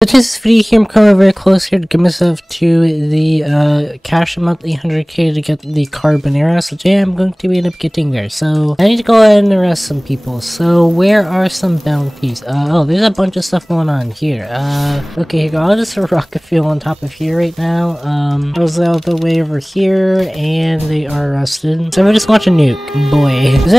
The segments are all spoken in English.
So this video here, I'm coming very close here to get myself to the uh, cash a monthly 100k to get the Carbonara. So yeah, I'm going to end up getting there. So I need to go ahead and arrest some people. So where are some bounties? Uh, oh, there's a bunch of stuff going on here. Uh, okay, here go. I'll just rock a fuel on top of here right now. Um, I was all the way over here and they are arrested. So we just watch a nuke. Boy, is that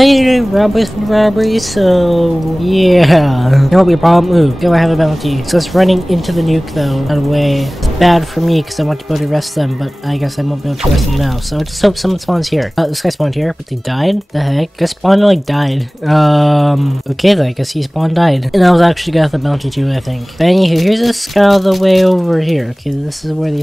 any robberies for robberies? So yeah, there won't be a problem. Ooh, go I have a bounty. So it's running into the nuke though, of way. It's bad for me because I want to be able to arrest them, but I guess I won't be able to arrest them now. So I just hope someone spawns here. Uh, this guy spawned here, but they died? The heck? This spawned like died. Um, okay then, I guess he spawned died. And I was actually got the bounty too, I think. But anywho, here's this guy all the way over here. Okay, this is where they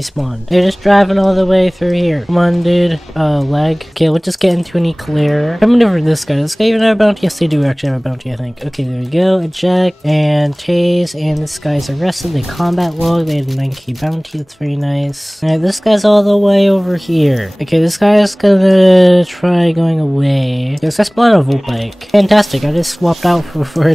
spawned. They're just driving all the way through here. Come on, dude. Uh, leg. Okay, let's just get into any clear. I'm over this guy. Does this guy even have a bounty? Yes, they do actually have a bounty, I think. Okay, there we go. Eject and tase, and this guy's arrested. They combat log. They had a 9k bounty. That's very nice. Alright, this guy's all the way over here. Okay, this guy is gonna try going away. Yes, that's spawned a volt bike. Fantastic. I just swapped out for, for a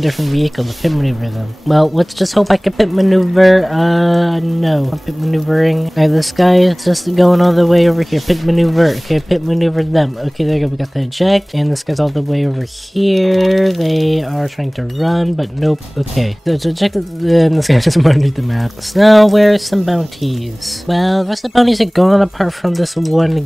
different vehicle to pit maneuver them. Well, let's just hope I can pit maneuver. Uh, no. I'm pit maneuvering. Alright, this guy is just going all the way over here. Pit maneuver. Okay, pit maneuver them. Okay, there you go. We got the eject. And this guy's all the way over here. They are trying to run, but nope. Okay. So it's ejected. Then this guy just underneath the map. So now, where are some bounties? Well, the rest of the bounties are gone apart from this one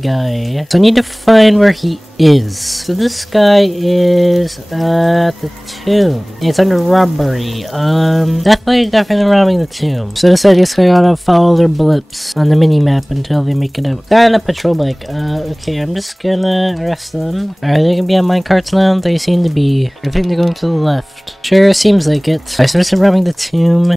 guy. So I need to find where he is. So this guy is at the tomb. It's under robbery. Um, definitely, definitely robbing the tomb. So this I just gotta follow their blips on the mini map until they make it out. Guy on a patrol bike. Uh, okay, I'm just gonna arrest them. Are they gonna be on my carts now? They seem to be. I think they're going to the left. Sure, seems like it. I started robbing the tomb. They're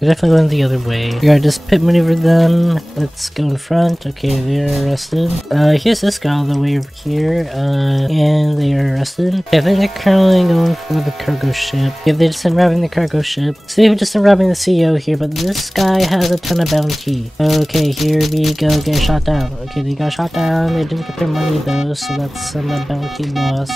definitely going the other way. We gotta just pit maneuver them. Let's go in front. Okay, they're arrested. Uh, here's this guy all the way over here. Uh, and they are arrested. They're currently going for the cargo ship. Yeah, they just robbing the cargo ship. So they've just robbing the CEO here, but this guy has a ton of bounty. Okay, here we go. Get shot down. Okay, they got shot down. They didn't get their money though, so that's some uh, bounty loss.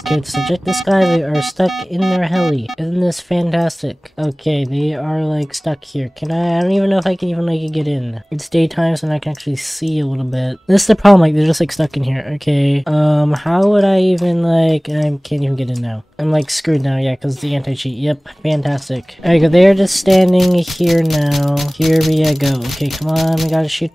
Okay, to subject this guy, they are stuck in their heli. Isn't this fantastic? Okay, they are like stuck here. Can I? I don't even know if I can even like get in. It's daytime, so I can actually see a little bit. This is the problem. Like they're just like stuck in here. Okay. Um, how would I even like? I can't even get in now. I'm like screwed now, yeah, because the anti-cheat. Yep, fantastic. Alright, go. They're just standing here now. Here we go. Okay, come on, we gotta shoot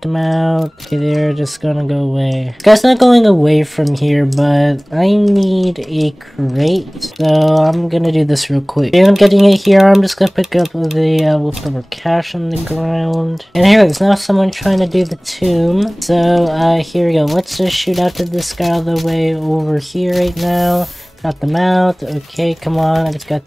them out. Okay, they're just gonna go away. This guy's not going away from here, but I need a crate, so I'm gonna do this real quick. And I'm getting it here. I'm just gonna pick up the uh, leftover cash on the ground. And here it's now someone trying to do the tomb. So uh, here we go. Let's just shoot out to this guy all the way over here right now. Got them out. Okay, come on. I just got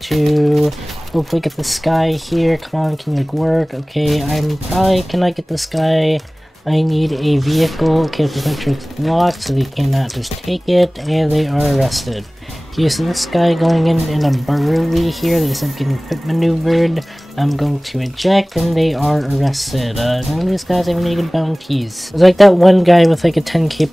to hopefully get this guy here. Come on, can you like work? Okay, I'm probably cannot get this guy. I need a vehicle. Okay, let's make sure it's blocked so they cannot just take it. And they are arrested. Okay, so this guy going in in a burly here. They said getting pit maneuvered. I'm going to eject and they are arrested. Uh, none of these guys have any good bounties. It's like that one guy with like a 10k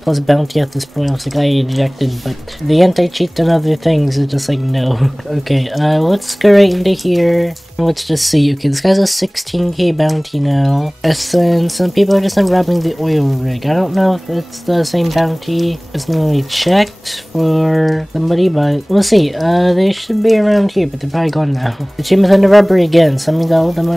plus bounty at this point. I was like, I ejected, but the anti-cheat and other things is just like, no. okay, uh, let's go right into here. Let's just see. Okay, this guy's a 16k bounty now. And some people are just like, robbing the oil rig. I don't know if it's the same bounty. It's not really checked for somebody, but we'll see. Uh, they should be around here, but they're probably gone now. The team is under robbery again. So all of them are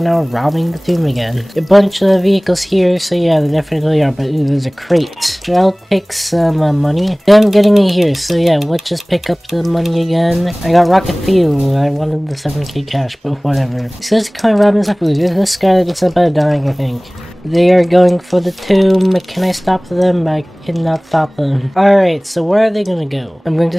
now robbing the tomb again. A bunch of vehicles here, so yeah, they definitely are, but ooh, there's a crate. So I'll take some uh, money. Yeah, I'm getting it here, so yeah, let's just pick up the money again. I got rocket fuel. I wanted the 7k cash, but whatever. Says kind of robbing stuff. Ooh, this guy up by dying, I think. They are going for the tomb. Can I stop them? I cannot stop them. Alright, so where are they gonna go? I'm going to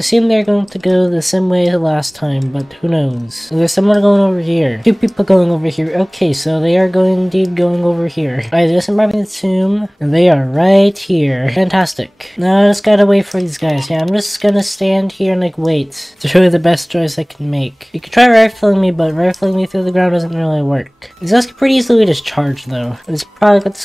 assume they're going to go the same way as last time, but who knows? There's someone going over here. Two people going over here. Okay, so they are going indeed going over here. Some robbing the tomb, and they are right here. Fantastic. Now I just gotta wait for these guys. Yeah, I'm just gonna stand here and like wait show you the best choice I can make. You could try rifling me, but rifling me through the ground doesn't really work. These guys pretty easily just charge though. It's probably what this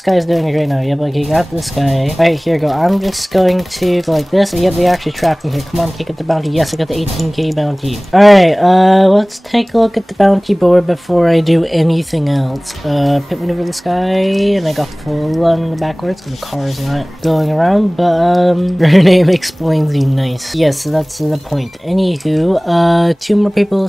guy's doing right now. Yep, like he got this guy. Alright, here go. I'm just going to go like this. Yep, they actually trapped me here. Come on, kick up the bounty. Yes, I got the 18k bounty. Alright, uh, let's take a look at the bounty board before I do anything else. Uh, pit maneuver this guy, and I got flung backwards because the car is not going around, but, um, her name explains the nice. Yes, that's the point. Anywho, uh, two more people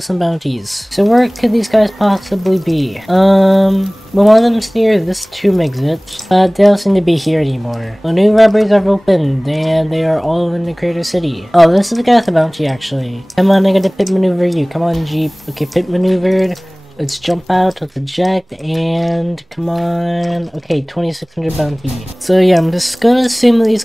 some bounties. So where could these guys possibly be? Um, well, one of them's near this tomb exit, but uh, they don't seem to be here anymore. Well, new robberies have opened, and they are all in the Crater City. Oh, this is the guy with the bounty, actually. Come on, I gotta pit maneuver you. Come on, Jeep. Okay, pit maneuvered. Let's jump out, of the eject, and come on. Okay, 2600 bounty. So yeah, I'm just gonna assume that these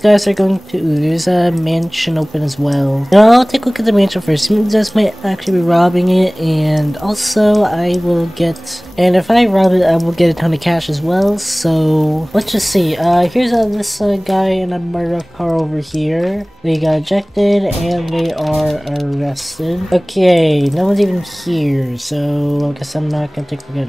guys are going to... Ooh, there's a mansion open as well. I'll take a look at the mansion first. Some guys might actually be robbing it, and also I will get... And if I rob it, I will get a ton of cash as well, so... Let's just see. Uh, here's uh, this uh, guy in a murder car over here. They got ejected, and they are arrested. Okay, no one's even here, so I guess I'm I'm not gonna take look at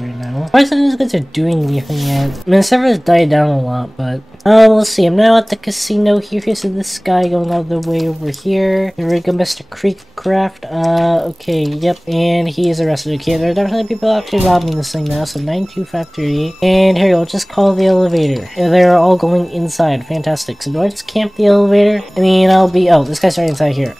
right now. Why is these guys are doing anything yet? I mean, the server has died down a lot, but... Uh, we'll see. I'm now at the casino here. Here's this guy going all the way over here. Here we go, Mr. Creekcraft. Uh, okay, yep. And he is arrested. Okay, there are definitely people actually robbing this thing now, so 9253. And here we go, just call the elevator. They're all going inside. Fantastic. So do I just camp the elevator? I mean, I'll be... Oh, this guy's right inside here.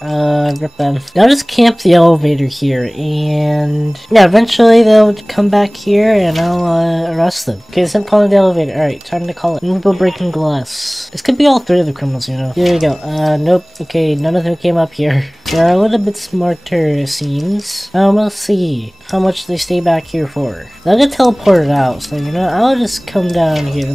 Uh, rip them. I'll just camp the elevator here, and... Yeah, eventually they'll come back here and I'll uh, arrest them. Okay, so I'm calling the elevator. Alright, time to call it. People breaking glass. This could be all three of the criminals, you know. Here we go. Uh, nope. Okay, none of them came up here. They're a little bit smarter, it seems. Um, we'll see how much they stay back here for. They'll get teleported out, so you know, I'll just come down here. There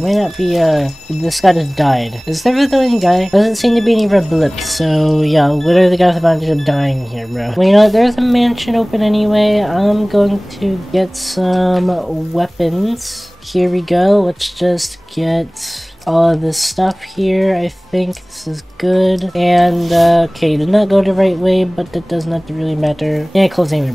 may not be, uh, this guy just died. Is there the any guy? Doesn't seem to be any red blips, so yeah, literally the guy's about to die here, bro. Well, you know, there's a mansion open anyway. I'm going to get some weapons. Here we go. Let's just get all of this stuff here. I think this is good. And, uh, okay, did not go the right way, but that does not really matter. Yeah, close aiming,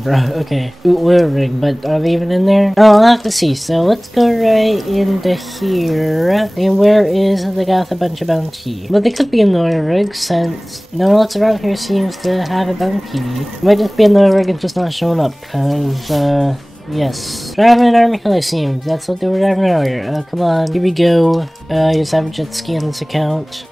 bro. Okay. Ooh, ring, but are they even in there? Oh, I'll have to see. So let's go right into here. And where is the guy with a bunch of bounty? Well, they could be in the rig since no one else around here seems to have a bounty. Might just be in the rig and just not showing up, because, uh, Yes. Driving an army coliseum. That's what they were driving earlier. Uh, come on. Here we go. Uh, you have a jet ski on this account.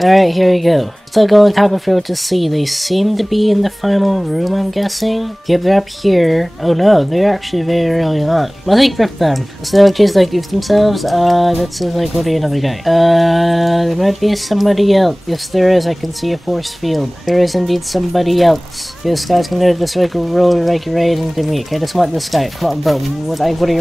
Alright, here we go. So go on top of field to see. They seem to be in the final room, I'm guessing. Yep, they're up here. Oh no, they're actually very early on. I think rip them. So they'll just like goof themselves. Uh, that's like, what are another guy? Uh, there might be somebody else. Yes, there is. I can see a force field. There is indeed somebody else. This guy's gonna just like roll like right into me. Okay, I just want this guy. Come on, bro. What I literally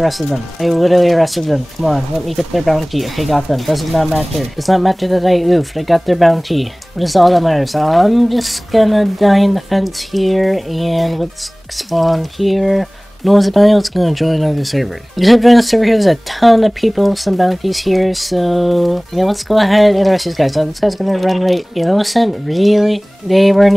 arrested them. I literally arrested them. Come on, let me get their bounty. Okay, got them. Does not not matter. Does not matter that I oofed. I got their bounty. What is all that matters? I'm just gonna die in the fence here, and let's spawn here. No one's about else gonna join another server. Except join the server here, there's a ton of people, some bounties here, so yeah, let's go ahead and arrest these guys. This guy's gonna run right innocent? Really? They weren't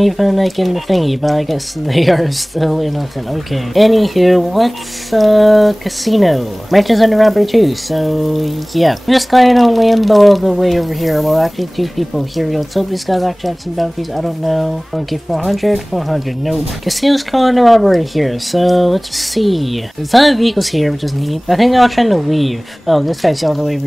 even like in the thingy, but I guess they are still innocent. Okay. Anywho, what's uh casino? Mansion's under robbery too, so yeah. This guy in a Lambo all the way over here. Well actually two people. Here. Let's hope these guys actually have some bounties. I don't know. Okay, 400, 400. Nope. Casino's calling a robbery here, so let's just see. There's a ton of vehicles here, which is neat. I think they're all trying to leave. Oh, this guy's all the way over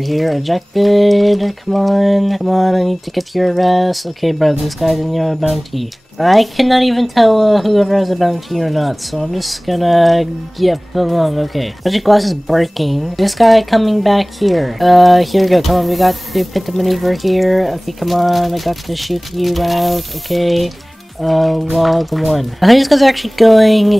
here. Ejected. Come on. Come on, I need to get your arrest. Okay, bro, this guy's in your bounty. I cannot even tell uh, whoever has a bounty or not, so I'm just gonna get along. Okay. Magic Glass is breaking. This guy coming back here. Uh, here we go. Come on, we got to pit the maneuver here. Okay, come on. I got to shoot you out. Okay uh, log one. I think this guy's actually going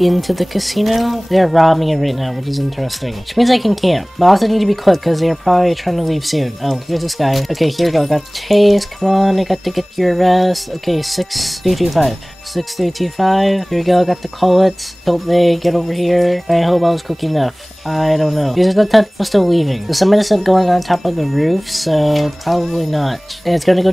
into the casino. They're robbing it right now, which is interesting. Which means I can camp. But I also need to be quick because they're probably trying to leave soon. Oh, here's this guy. Okay, here we go. Got the chase. Come on, I got to get your arrest. Okay, 6325. 6325. Here we go, got the collets. Hope they get over here. I hope I was quick enough. I don't know. These are the type people still leaving. So some of this up going on top of the roof, so probably not. And it's gonna go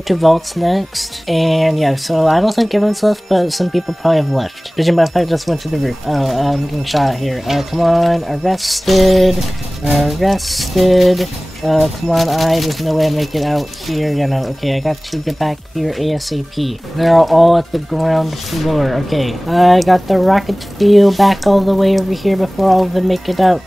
to vaults next. And yeah, so I don't think everyone's left, but some people probably have left. Judging by the fact just went to the roof. Oh, I'm getting shot here. Uh, come on, arrested, arrested. Uh, come on, I, there's no way I make it out here, you know, okay, I got to get back here ASAP. They're all at the ground floor, okay. I got the rocket fuel back all the way over here before all of them make it out.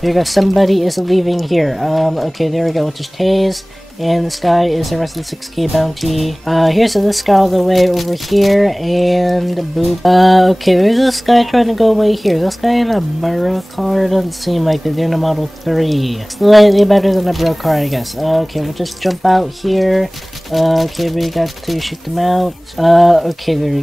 Here we go, somebody is leaving here. Um, okay, there we go, is Taze. And this guy is the rest of the 6k bounty. Uh, here's this guy all the way over here, and boop. Uh, okay, there's this guy trying to go away here. This guy in a burrow car doesn't seem like. They're in a Model 3. Slightly better than a bro car, I guess. Uh, okay, we'll just jump out here. Uh, okay, we got to shoot them out. Uh, okay, there we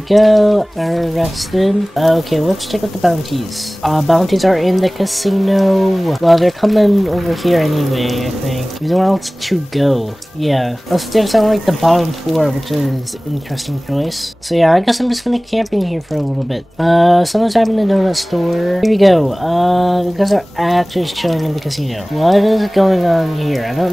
go. Arrested. Uh, okay, let's check out the bounties. Uh, bounties are in the casino. Well, they're coming over here anyway, I think. There's nowhere else to go. Yeah. Upstairs sound like the bottom floor, which is an interesting choice. So yeah, I guess I'm just gonna camp in here for a little bit. Uh, someone's having a donut store. Here we go. Uh, the guys are actually chilling in the casino. What is going on here? I don't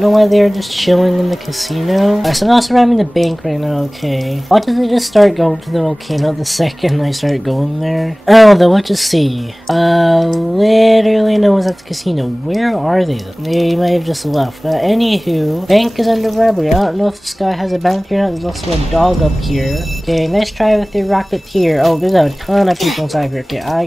know why they're just chilling in the casino. Alright, so now surrounding the bank right now, okay. Why did they just start going to the volcano the second I started going there? Oh, though, let's just see. Uh, literally no one's at the casino. Where are they? They might have just left. But anywho, bank is under robbery. I don't know if this guy has a bounty or not. There's also a dog up here. Okay, nice try with your rocket here. Oh, there's a ton of people inside here. Okay, I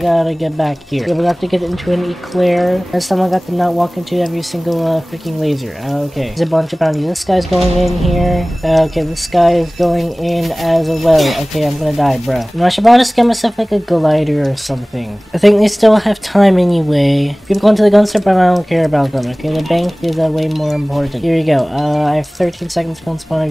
gotta get back here. Yeah, we have to get into an eclair. Time I got to not walk into every single uh, freaking laser. Okay, there's a bunch of bounties. This guy's going in here. Okay, this guy is going in as well. Okay, I'm gonna die, bro. You know, I should probably just get myself like a glider or something. I think they still have time anyway. People going to the gun store, but I don't care about them. Okay, the bank is uh, way more important. Here we go. Uh, I have 13 seconds to spawn a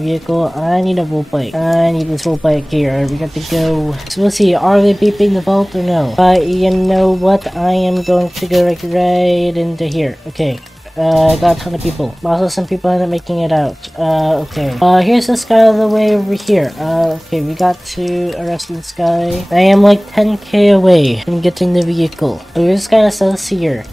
vehicle. I need a roll bike. I need this roll bike here. We got to go. So we'll see. Are they beeping the vault or no? But you know what? I am going to go right into here. Okay. Uh, got a ton of people. Also, some people up making it out. Uh, okay. Uh, here's this guy all the way over here. Uh, okay, we got to arrest this guy. I am like 10k away from getting the vehicle. Oh, this guy says here.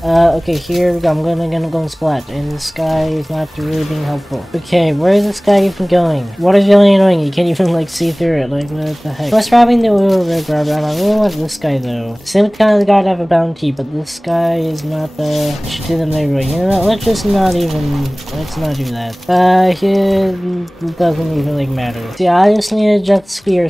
Uh, okay, here we go. I'm gonna, gonna go and splat. And this guy is not really being helpful. Okay, where is this guy even going? What is really annoying? You can't even, like, see through it. Like, what the heck? What's robbing the oil rig grab I really want this guy, though. Same kind of guy to have a bounty, but this guy is not the... Should do them everywhere. You know what? Let's just not even, let's not do that. Uh, it doesn't even like matter. See, I just need a jet ski or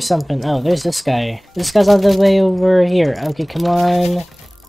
something. Oh, there's this guy. This guy's all the way over here. Okay, come on.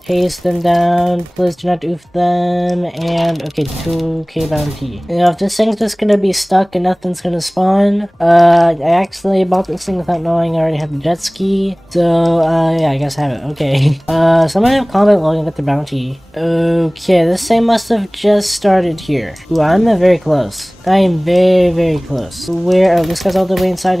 Haste them down, please do not oof them, and okay, 2k bounty. Know, if this thing's just gonna be stuck and nothing's gonna spawn, uh, I actually bought this thing without knowing I already had the jet ski, so, uh, yeah, I guess I have it, okay. Uh, somebody have comment logging with the bounty. Okay, this thing must have just started here. Ooh, I'm very close. I am very, very close. Where, oh, this guy's all the way inside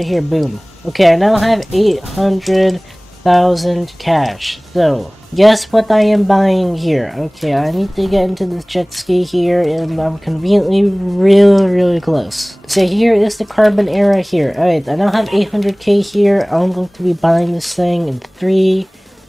of here, boom. Okay, I now have 800,000 cash, so, Guess what I am buying here? Okay, I need to get into this jet ski here, and I'm conveniently really, really close. So here is the Carbonara here. Alright, I now have 800k here. I'm going to be buying this thing in 3,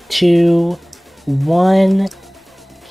2, 1...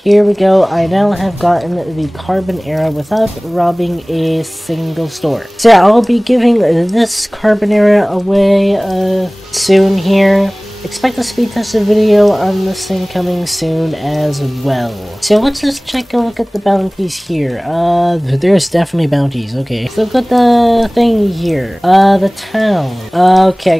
Here we go, I now have gotten the Carbonara without robbing a single store. So I'll be giving this Carbonara away uh, soon here. Expect a speed tested video on this thing coming soon as well. So let's just check a look at the bounties here. Uh, there's definitely bounties, okay. So look at the thing here. Uh, the town. Uh, okay, I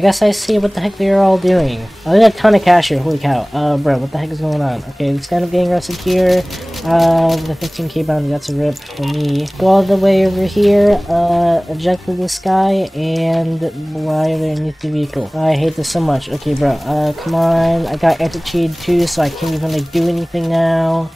guess I see what the heck they're all doing. Oh, there's a ton of cash here, holy cow. Uh, bro, what the heck is going on? Okay, it's kind of getting arrested here. Uh, the 15k bounty, that's a rip for me. Go all the way over here, uh, eject this guy, and why needs the vehicle. I hate this so much. Okay, bro, uh, come on. I got anti-cheat too, so I can't even, like, do anything now.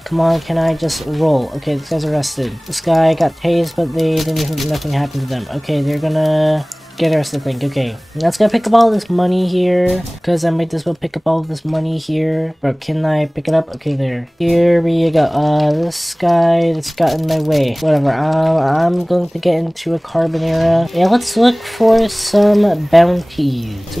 Come on, can I just roll? Okay, this guy's arrested. This guy got tased, but they didn't even, nothing happened to them. Okay, they're gonna get us to think. Okay, let's go pick up all this money here. Because I might as well pick up all this money here. Bro, can I pick it up? Okay, there. Here we go. Uh, this guy that's got in my way. Whatever. Uh, I'm going to get into a Carbonara. Yeah, let's look for some bounties. So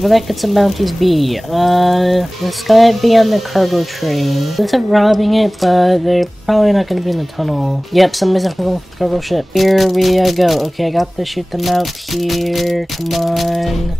where could some bounties be? Uh, this guy be on the cargo train. Looks like robbing it, but they're probably not going to be in the tunnel. Yep, somebody's on the cargo ship. Here we go. Okay, I got to shoot them out here. Come on.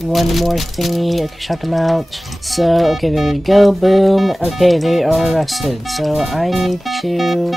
One more thingy. Okay, shut them out. So, okay, there we go. Boom. Okay, they are arrested. So, I need to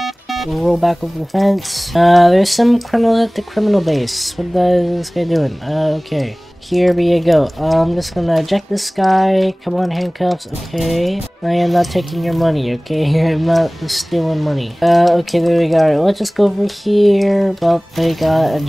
roll back over the fence. Uh, there's some criminals at the criminal base. What is this guy doing? Uh, okay. Here we go. I'm just gonna eject this guy. Come on, handcuffs. Okay. I am not taking your money, okay? I'm not stealing money. Uh, okay, there we go. Let's just go over here. Well, they got a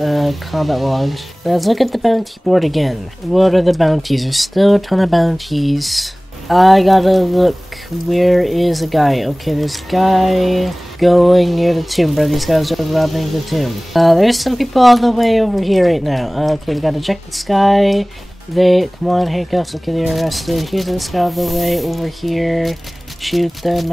uh, combat logs. Let's look at the bounty board again. What are the bounties? There's still a ton of bounties. I gotta look. Where is a guy? Okay, there's a guy going near the tomb, bro. These guys are robbing the tomb. Uh, there's some people all the way over here right now. Uh, okay, we gotta check this guy. They, come on, handcuffs. Okay, they're arrested. Here's this guy all the way over here. Shoot them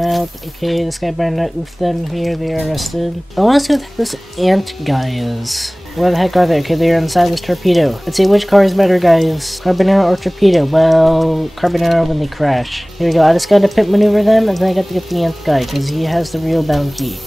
out. Okay, this guy better not oof them here. They are arrested. I wanna see what this ant guy is. Where the heck are they? Okay, they're inside this torpedo. Let's see which car is better, guys. Carbonara or torpedo? Well, Carbonara when they crash. Here we go. I just gotta pit maneuver them, and then I got to get the nth guy, because he has the real bounty.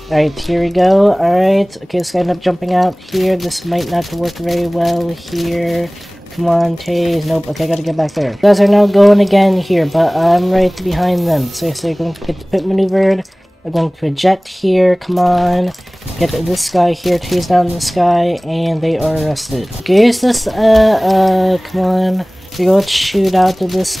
Alright, here we go. Alright. Okay, this guy end up jumping out here. This might not work very well here. Come on, Taze. Nope. Okay, I gotta get back there. You guys are now going again here, but I'm right behind them. So, so you're going to get the pit maneuvered. I'm going to eject here, come on. Get this guy here, tease down this guy, and they are arrested. Okay, is this, uh, uh, come on. We go, shoot out to this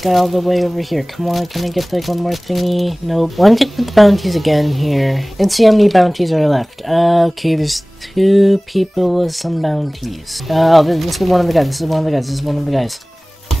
guy all the way over here. Come on, can I get like one more thingy? Nope. Want to get the bounties again here. And see how many bounties are left. Uh, okay, there's two people with some bounties. Uh, oh, this is one of the guys. This is one of the guys. This is one of the guys.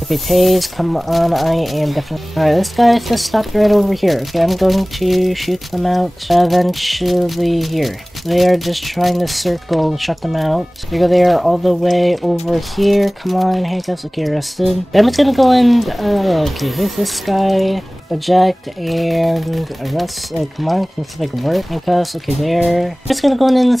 Okay, Taze, come on, I am definitely- Alright, this guy just stopped right over here. Okay, I'm going to shoot them out eventually here. They are just trying to circle, shut them out. Here go, they are all the way over here. Come on, handcuffs. Okay, arrested. I'm just gonna go in, uh, okay, here's this guy. Eject and arrest. Uh, come on, if I work. Handcuffs. Okay, there. Just gonna go in and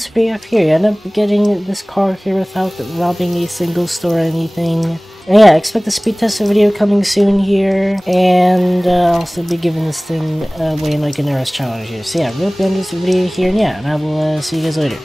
spray up here. You end up getting this car here without robbing a single store or anything. Yeah, expect a speed test video coming soon here, and uh, also be giving this thing away in like an RS challenge here. So yeah, real hope you enjoyed this video here, and yeah, and I will uh, see you guys later.